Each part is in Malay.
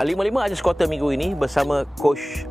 Ah, 55 aja skuota minggu ini bersama coach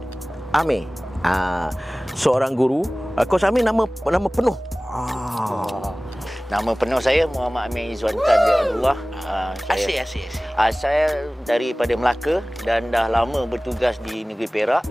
Amir. Ah, seorang guru. Ah, coach Amir nama nama penuh. Ah. Nama penuh saya Muhammad Amir Izzuan Tan bin Abdullah. Uh, Asyik, asyik, asyik. Uh, saya daripada Melaka dan dah lama bertugas di negeri Perak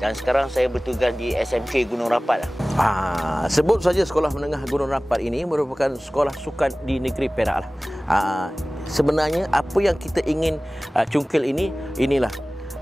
dan sekarang saya bertugas di SMK Gunung Rapat. Ah, sebut saja sekolah menengah Gunung Rapat ini merupakan sekolah sukan di negeri Perak lah. Ah, sebenarnya apa yang kita ingin uh, cungkil ini inilah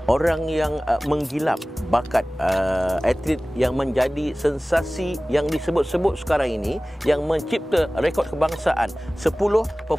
orang yang uh, menggilap bakat uh, atlet yang menjadi sensasi yang disebut-sebut sekarang ini yang mencipta rekod kebangsaan 10.09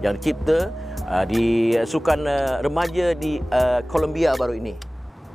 yang dicipta uh, di sukan uh, remaja di uh, Colombia baru ini.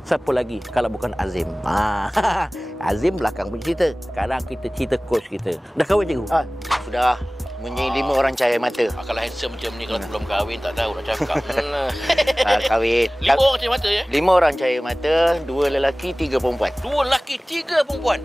Siapa lagi kalau bukan Azim? Ah, Azim belakang pun cerita. Sekarang kita cerita coach kita. Dah kahwin cikgu? Ah, sudah Menjadi lima orang cahaya mata. Ah, kalau handsome macam ni kalau belum kahwin tak tahu nak cakap. Hmm. Ah, kahwin. Lima orang cahaya mata ya? Lima orang cahaya mata, dua lelaki, tiga perempuan. Dua lelaki, tiga perempuan.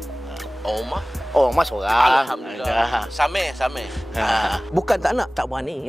Oh, mah. Oh, mas orang. Alhamdulillah. Sameh, sameh. Ha. Bukan tak nak, tak berani.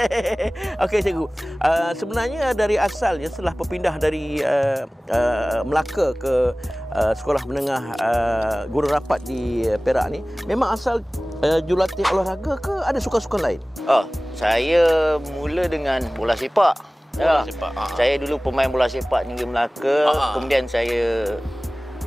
Okey cikgu. Uh, sebenarnya dari asalnya setelah berpindah dari uh, uh, Melaka ke uh, sekolah menengah uh, Guru Rapat di Perak ni, memang asal uh, jurulatih olahraga ke ada sukan-sukan lain? Oh, saya mula dengan bola sepak. Bola Ya. sepak, ha. Saya dulu pemain bola sepak Negeri Melaka. Ha. Kemudian saya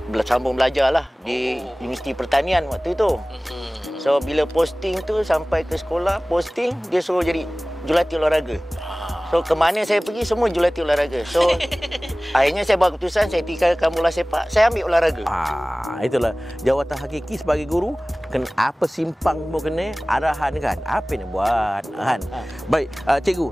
bela- sambung belajar lah di Oh. Universiti Pertanian waktu itu. Hmm. So bila posting tu sampai ke sekolah, posting dia suruh jadi jurulatih olahraga. Ah. So ke mana saya pergi semua jurulatih olahraga. So akhirnya saya buat keputusan saya tinggalkan bola sepak, saya ambil olahraga. Ah, itulah jawatan hakiki sebagai guru. Kena apa simpang pun kena arahan kan? Apa nak buat? Kan? baik uh, cikgu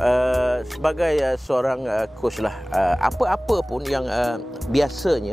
uh, sebagai uh, seorang uh, coach lah uh, apa-apa pun yang uh, biasanya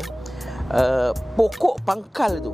uh, pokok pangkal itu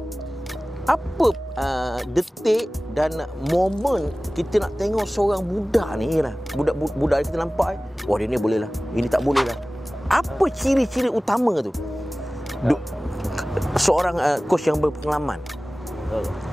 apa uh, detik dan momen kita nak tengok seorang budak ni lah. Budak bu- budak kita nampak eh, wah dia ni boleh lah. Ini tak boleh lah apa ciri-ciri utama tu Du- seorang uh, coach yang berpengalaman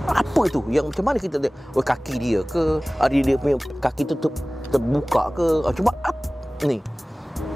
apa tu yang macam mana kita oh, kaki dia ke ada dia punya kaki tu ter, terbuka ke ah, cuba apa ni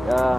Ya.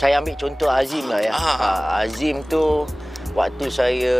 Saya ambil contoh Azim lah ya. Ah. Ha, Azim tu waktu saya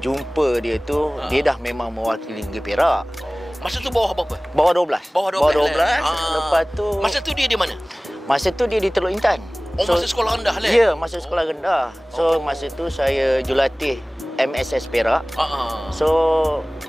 jumpa dia tu Ah. dia dah memang mewakili Negeri Perak. Masa tu bawah berapa? Bawah 12. Bawah 12. Bawah 12. lah. Ah. Lepas tu Masa tu dia di mana? Masa tu dia di Teluk Intan. Oh, masa sekolah rendah lah. Ya, masa sekolah rendah. So Oh. masa tu saya jurulatih MSS Perak. Ha ah. So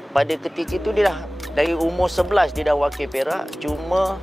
pada ketika itu dia dah dari umur 11 dia dah wakil Perak. Cuma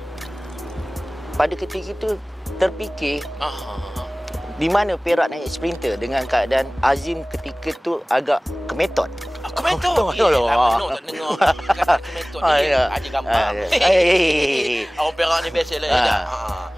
pada ketika itu terfikir Ah. di mana Perak naik sprinter dengan keadaan Azim ketika tu agak kemetot. Aku metot. Oh, oh, lama oh. tak dengar. Kata aku metot Ah, ni. ya. Haji gampang. Ah, ya. Eh. Orang Perak ni biasa lah.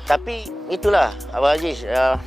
Ah. Ah. Tapi itulah Abang Aziz uh,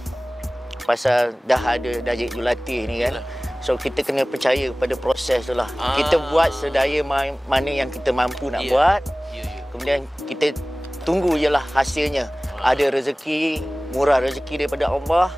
pasal dah ada Dajik Julatih ni kan. Yalah. So kita kena percaya pada proses tu lah. Ah. Kita buat sedaya ma- mana yang kita mampu nak Ya. buat. Ya, ya. Kemudian kita tunggu je lah hasilnya. Ah. Ada rezeki, murah rezeki daripada Allah.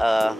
Uh,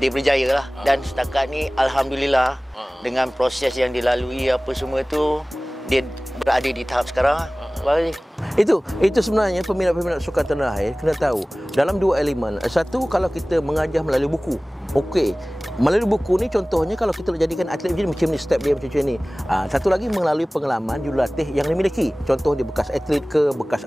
dia berjaya lah. Dan setakat ni Alhamdulillah Ah. dengan proses yang dilalui apa semua tu dia berada di tahap sekarang. Aziz. Itu itu sebenarnya peminat-peminat sukan tanah air kena tahu. Dalam dua elemen satu kalau kita mengajar melalui buku. Okey. Melalui buku ni contohnya kalau kita nak jadikan atlet macam ni macam ni step dia macam ni. Ah, satu lagi melalui pengalaman jurulatih yang dimiliki. Contoh dia bekas atlet ke bekas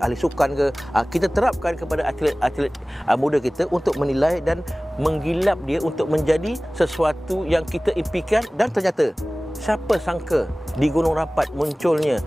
ahli sukan ke. Ah, kita terapkan kepada atlet-atlet ah, muda kita untuk menilai dan menggilap dia untuk menjadi sesuatu yang kita impikan dan ternyata siapa sangka di Gunung Rapat munculnya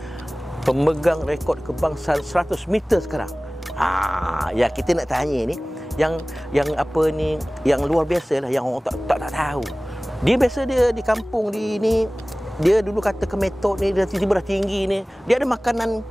pemegang rekod kebangsaan 100 meter sekarang. Ha, ya kita nak tanya ni yang yang apa ni yang luar biasa lah yang orang tak tak, tak tahu. Dia biasa dia di kampung di ni dia dulu kata ke metod ni dia tiba-tiba dah tinggi ni. Dia ada makanan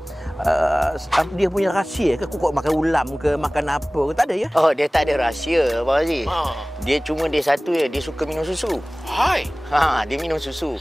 uh, dia punya rahsia ke kok makan ulam ke makan apa ke tak ada ya? Oh, dia tak ada rahsia Abang Aziz. Ah. Dia cuma dia satu je, dia suka minum susu. Hai. Ha, dia minum susu.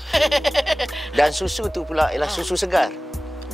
Dan susu tu pula ialah susu segar.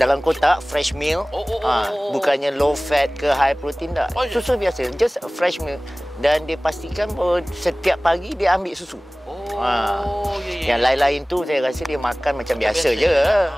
Dalam kotak fresh milk. Oh, oh, Ha, oh, oh. bukannya low fat ke high protein tak. Oh, ya. Susu biasa, just fresh milk. Dan dia pastikan bahawa setiap pagi dia ambil susu. Oh, Ha. ya, ya. Yang lain-lain tu saya rasa dia makan macam biasa, je. Ah.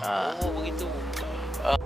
Ah. Oh, begitu.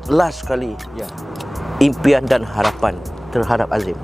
Last sekali ya. Impian dan harapan terhadap Azim?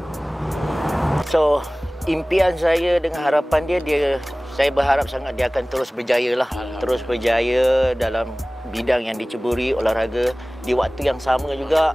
So, impian saya dengan harapan dia dia saya berharap sangat dia akan terus berjaya lah. Terus berjaya dalam bidang yang diceburi olahraga di waktu yang sama juga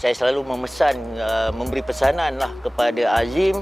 saya selalu memesan uh, memberi pesanan lah kepada Azim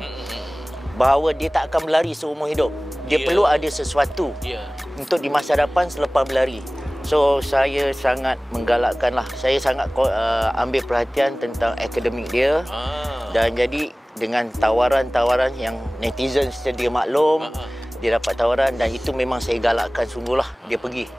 bahawa dia tak akan berlari seumur hidup. Dia Ya. perlu ada sesuatu Ya. untuk di masa depan selepas berlari. So saya sangat menggalakkan lah. Saya sangat uh, ambil perhatian tentang akademik dia Ah. dan jadi dengan tawaran-tawaran yang netizen sedia maklum, Ha, ha. Dia dapat tawaran dan itu memang saya galakkan sungguhlah dia pergi.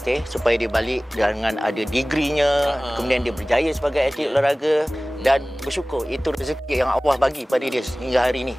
Okey, supaya dia balik dengan ada degree-nya, ha. kemudian dia berjaya sebagai atlet olahraga dan bersyukur itu rezeki yang Allah bagi pada dia hingga hari ini.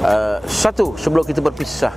Uh, satu, sebelum kita berpisah,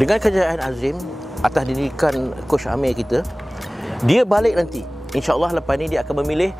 dengan kejayaan Azim atas didikan Coach Amir kita, dia balik nanti. InsyaAllah lepas ni dia akan memilih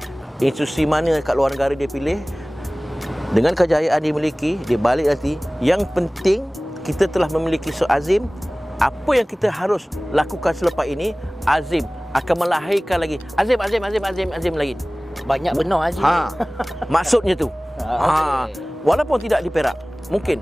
institusi mana kat luar negara dia pilih. Dengan kejayaan dia miliki, dia balik nanti. Yang penting, kita telah memiliki so Azim. Apa yang kita harus lakukan selepas ini, Azim akan melahirkan lagi. Azim, Azim, Azim, Azim, Azim lagi. Banyak benar Azim. Ha. Maksudnya tu. Ha. Walaupun tidak di Perak, mungkin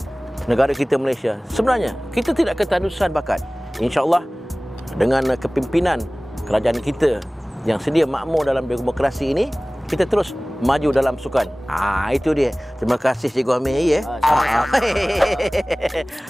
negara kita Malaysia. Sebenarnya kita tidak ketanusan bakat. Insya-Allah dengan kepimpinan kerajaan kita yang sedia makmur dalam demokrasi ini, kita terus maju dalam sukan. Ah itu dia. Terima kasih Cikgu Amir ya. Ah,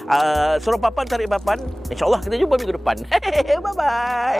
uh, suruh papan tarik papan. Insya-Allah kita jumpa minggu depan. Bye bye.